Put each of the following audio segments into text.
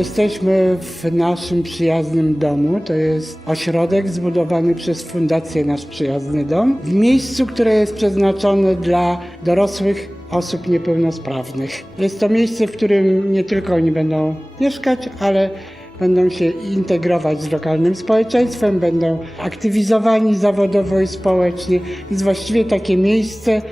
Jesteśmy w naszym przyjaznym domu. To jest ośrodek zbudowany przez Fundację Nasz Przyjazny Dom. W miejscu, które jest przeznaczone dla dorosłych osób niepełnosprawnych. Jest to miejsce, w którym nie tylko oni będą mieszkać, ale będą się integrować z lokalnym społeczeństwem, będą aktywizowani zawodowo i społecznie. Jest właściwie takie miejsce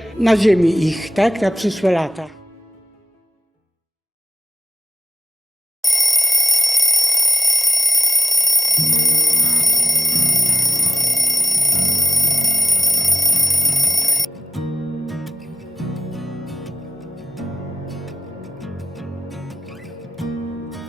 na ziemi ich, tak, na przyszłe lata.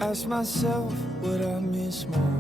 Ask myself what I miss more.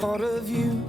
Thought of you,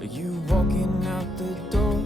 you walking out the door.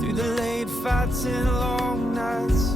Through the late fights and long nights.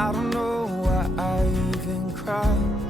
I don't know why I even cried.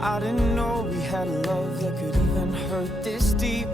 I didn't know we had a love that could even hurt this deep.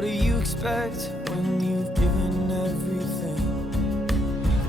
What do you expect when you've given everything?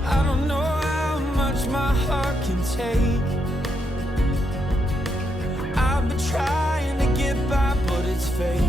I don't know how much my heart can take. I've been trying to get by, but it's fake.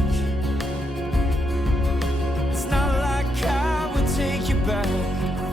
It's not like I would take you back.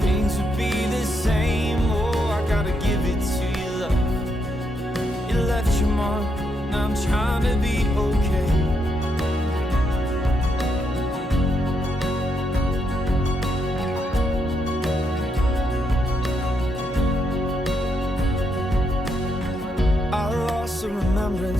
Things would be the same. Oh, I gotta give it to you, love. You left your mark, and I'm trying to be okay.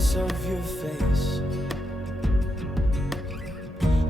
Remembrance of your face.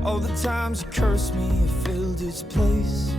All the times you cursed me, you filled its place.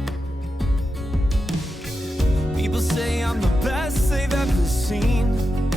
People say I'm the best they've ever seen.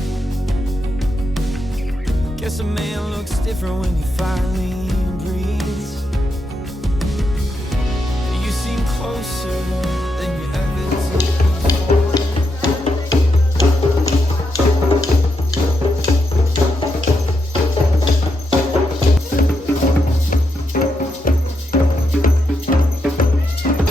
Guess a man looks different when he finally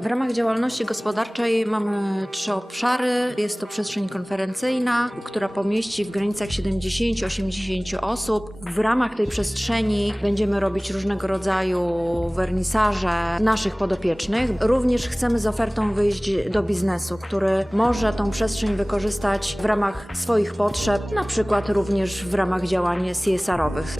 W ramach działalności gospodarczej mamy trzy obszary. Jest to przestrzeń konferencyjna, która pomieści w granicach 70-80 osób. W ramach tej przestrzeni będziemy robić różnego rodzaju wernisaże naszych podopiecznych. Również chcemy z ofertą wyjść do biznesu, który może tą przestrzeń wykorzystać w ramach swoich potrzeb, na przykład również w ramach działań CSR-owych,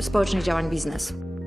społecznych działań biznesu.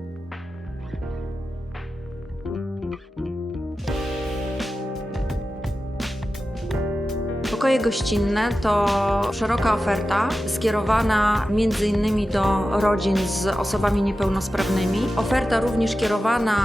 Pokoje gościnne to szeroka oferta skierowana m.in. do rodzin z osobami niepełnosprawnymi. Oferta również kierowana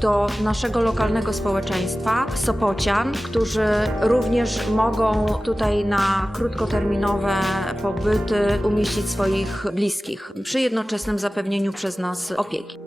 do naszego lokalnego społeczeństwa, Sopocian, którzy również mogą tutaj na krótkoterminowe pobyty umieścić swoich bliskich przy jednoczesnym zapewnieniu przez nas opieki.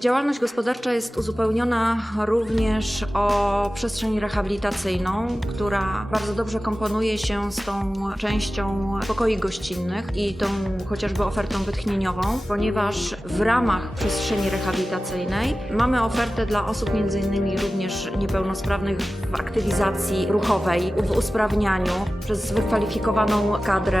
Działalność gospodarcza jest uzupełniona również o przestrzeń rehabilitacyjną, która bardzo dobrze komponuje się z tą częścią pokoi gościnnych i tą chociażby ofertą wytchnieniową, ponieważ w ramach przestrzeni rehabilitacyjnej mamy ofertę dla osób innymi również niepełnosprawnych w aktywizacji ruchowej, w usprawnianiu przez wykwalifikowaną kadrę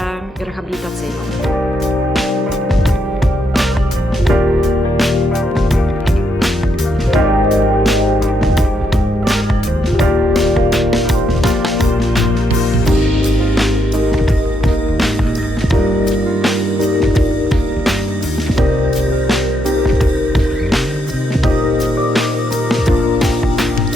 rehabilitacyjną.